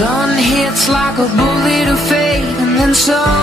sun hits like a bullet of fate and then some